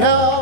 Oh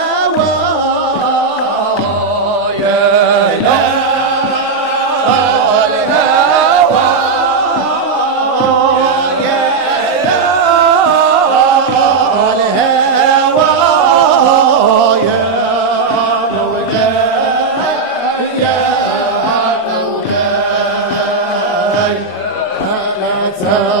uh -huh.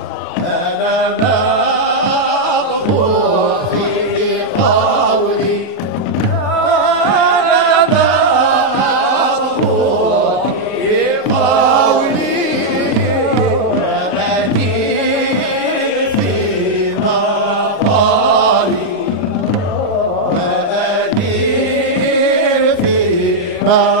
Bye.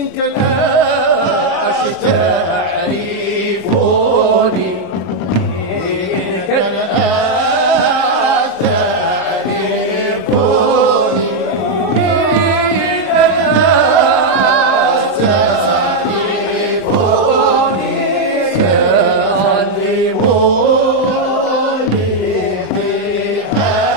يمكن